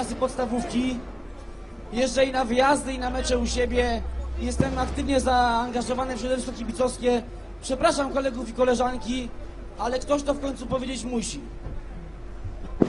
klasy podstawówki. Jeżdżę i na wyjazdy, i na mecze u siebie. Jestem aktywnie zaangażowany w środowisko kibicowskie. Przepraszam kolegów i koleżanki, ale ktoś to w końcu powiedzieć musi.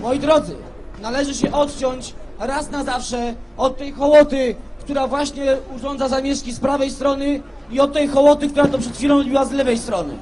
Moi drodzy, należy się odciąć raz na zawsze od tej hołoty, która właśnie urządza zamieszki z prawej strony i od tej hołoty, która to przed chwilą robiła z lewej strony.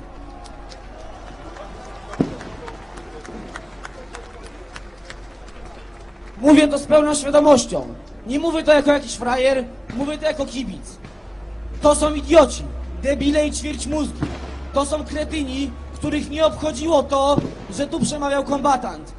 Mówię to z pełną świadomością. Nie mówię to jako jakiś frajer, mówię to jako kibic. To są idioci, debile i ćwierć mózgi. To są kretyni, których nie obchodziło to, że tu przemawiał kombatant.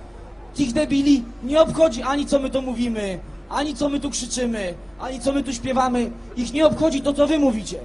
Tych debili nie obchodzi ani co my to mówimy, ani co my tu krzyczymy, ani co my tu śpiewamy. Ich nie obchodzi to, co wy mówicie.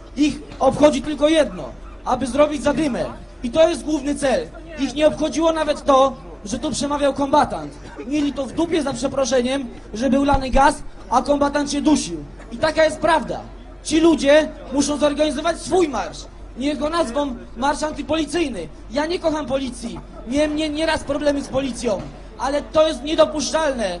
Ich obchodzi tylko jedno, aby zrobić zadymę. I to jest główny cel. Ich nie obchodziło nawet to, że tu przemawiał kombatant. Mieli to w dupie za przeproszeniem, że był lany gaz, a kombatant się dusił. I taka jest prawda. Ci ludzie muszą zorganizować swój marsz. Niech go nazwą marsz antypolicyjny. Ja nie kocham policji. Miałem nie, nieraz problemy z policją. Ale to jest niedopuszczalne,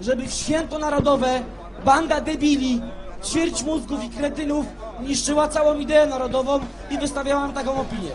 żeby w święto narodowe banda debili, ćwierć mózgów i kretynów niszczyła całą ideę narodową i wystawiała nam taką opinię.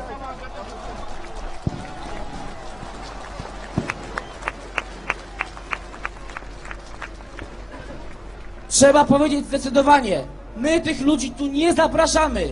Trzeba powiedzieć zdecydowanie, my tych ludzi tu nie zapraszamy.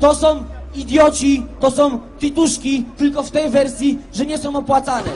To są idioci, to są tituszki, tylko w tej wersji, że nie są opłacane.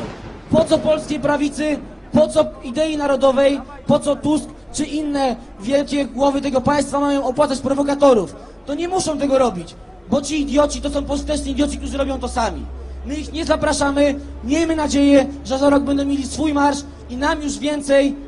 Po co polskiej prawicy, po co idei narodowej, po co Tusk czy inne wielkie głowy tego państwa mają opłacać prowokatorów? To nie muszą tego robić, bo ci idioci to są pożyteczni idioci, którzy robią to sami. My ich nie zapraszamy, miejmy nadzieję, że za rok będą mieli swój marsz i nam już więcej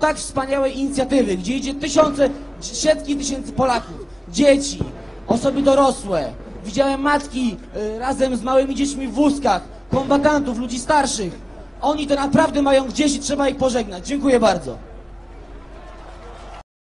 tak wspaniałej inicjatywy, gdzie idzie tysiące, setki tysięcy Polaków, dzieci, osoby dorosłe. Widziałem matki y, razem z małymi dziećmi w wózkach, kombatantów, ludzi starszych. Oni to naprawdę mają gdzieś i trzeba ich pożegnać. Dziękuję bardzo.